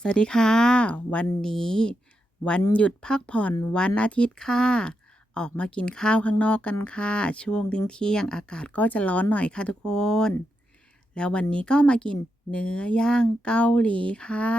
สวัสดีค่ะ วันนี้ วันหยุดพักผ่อนวันอาทิตย์ค่ะ ออกมากินข้าวข้างนอกกันค่ะ ช่วงเที่ยงอากาศก็จะร้อนหน่อยค่ะทุกคน แล้ววันนี้ก็มากินเนื้อย่างเกาหลีค่ะ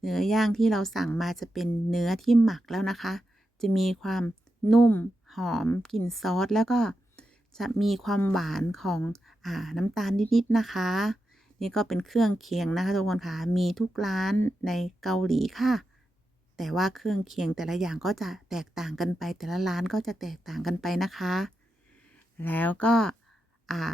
เนื้อย่างที่เราสั่งมาจะเป็นเนื้อที่หมักแล้วนะคะ จะมีความนุ่มหอมกลิ่นซอสแล้วก็จะมีความหวานของอน้ำตาลนิดๆนะคะ นี่ก็เป็นเครื่องเคียงนะคะทุกคนค่ะมีทุกร้านในเกาหลีค่ะ แต่ว่าเครื่องเคียงแต่ละอย่างก็จะแตกต่างกันไป แต่ละร้านก็จะแตกต่างกันไปนะคะ แล้วก็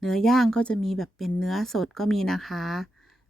เนื้อย่างก็จะมีแบบเป็นเนื้อสดก็มีนะคะ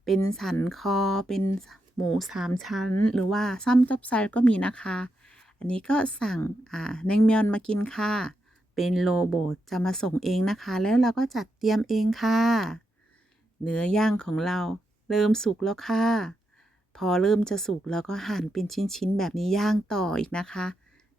เป็นสันคอเป็นหมูสามชั้น หรือว่าซัมจับไซก็มีนะคะ อันนี้ก็สั่งอ่าเนงเมียนมากินค่ะ เป็นโลโบจะมาส่งเองนะคะ แล้วเราก็จัดเตรียมเองค่ะ เนื้อย่างของเราเริ่มสุกแล้วค่ะ พอเริ่มจะสุกแล้วก็หั่นเป็นชิ้นๆ แบบนี้ย่างต่ออีกนะคะ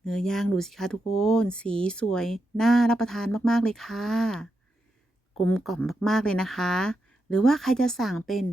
เนื้อย่างดูสิคะทุกคน สีสวยน่ารับประทานมากๆเลยค่ะ กลมกล่อมมากๆเลยนะคะ หรือว่าใครจะสั่งเป็น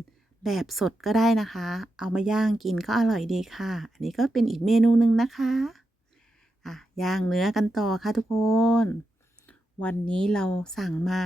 แบบสดก็ได้นะคะ เอามาย่างกินก็อร่อยดีค่ะ อันนี้ก็เป็นอีกเมนูหนึ่งนะคะอะย่างเนื้อกันต่อค่ะทุกคน วันนี้เราสั่งมา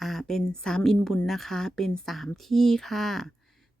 อ่าเป็นสามอินบุญนะคะเป็นสามที่ค่ะ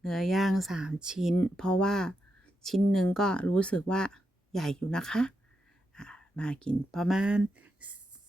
เนื้อย่างสามชิ้น เพราะว่าชิ้นหนึ่งก็รู้สึกว่าใหญ่อยู่นะคะมากินประมาณ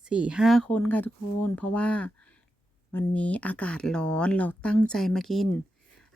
สี่ห้าคนค่ะทุกคน เพราะว่าวันนี้อากาศร้อนเราตั้งใจมากิน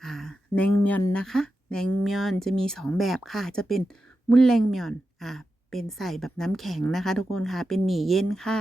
อ่าเนงเมียนนะคะเนงเมียนจะมีสองแบบค่ะ จะเป็นมุนเลงเมียนอ่าเป็นใส่แบบน้ำแข็งนะคะ ทุกคนค่ะเป็นหมี่เย็นค่ะ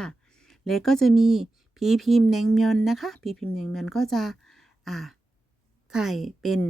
แล้วก็จะมี พีพิมพ์แนงเมียนนะคะพีพิมพ์แนงเมียนก็จะอ่าใส่เป็น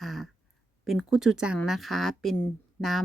อ่าเป็นกุจูจังนะคะ เป็นน้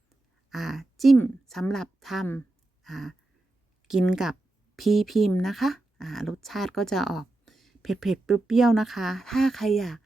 ำอ่าจิ้มสำหรับทำอ่ากินกับพีพิมพ์นะคะอ่ารสชาติก็จะออกเผ็ดๆเปรี้ยวๆนะคะ ถ้าใครอยาก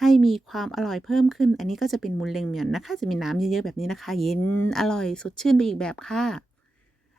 ให้มีความอร่อยเพิ่มขึ้น อันนี้ก็จะเป็นมุนเลงเมียนนะคะ จะมีน้ำเยอะๆแบบนี้นะคะ เย็นอร่อยสดชื่นไปอีกแบบค่ะ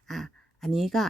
อ่าอันนี้ก็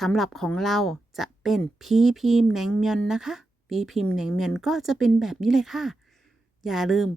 สำหรับของเราจะเป็นพีพิมแหนงเมียนนะคะพีพิมแหนงเมียนก็จะเป็นแบบนี้เลยค่ะ อย่าลืม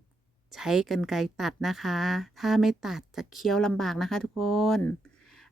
ใช้กรรไกรตัดนะคะ ถ้าไม่ตัดจะเคี้ยวลำบากนะคะทุกคน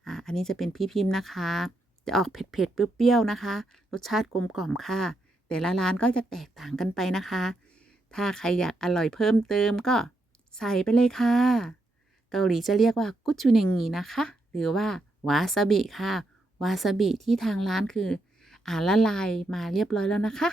อ่าอันนี้จะเป็นพีพิมนะคะ จะออกเผ็ดๆเปรี้ยวๆนะคะ รสชาติกลมกล่อมค่ะ แต่ละร้านก็จะแตกต่างกันไปนะคะ ถ้าใครอยากอร่อยเพิ่มเติมก็ใส่ไปเลยค่ะ เกาหลีจะเรียกว่ากุจูเนงงีนะคะ หรือว่าวาซาบิค่ะ วาซาบิที่ทางร้านคือ อ่าละลายมาเรียบร้อยแล้วนะคะ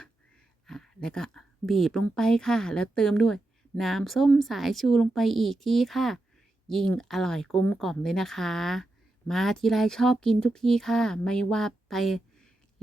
อ่าแล้วก็บีบลงไปค่ะ แล้วเติมด้วย น้ำส้มสายชูลงไปอีกทีค่ะ ยิ่งอร่อยกลมกล่อมเลยนะคะ มาทีไรชอบกินทุกที่ค่ะ ไม่ว่าไป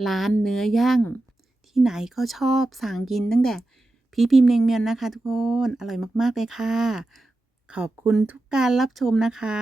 ร้านเนื้อย่างที่ไหนก็ชอบสั่งกินตั้งแต่พี่พิมพ์เนงเมียนนะคะ ทุกคนอร่อยมาก ๆ เลยค่ะ ขอบคุณทุกการรับชมนะคะ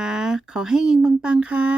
ขอให้ยิงปัง ๆ ค่ะ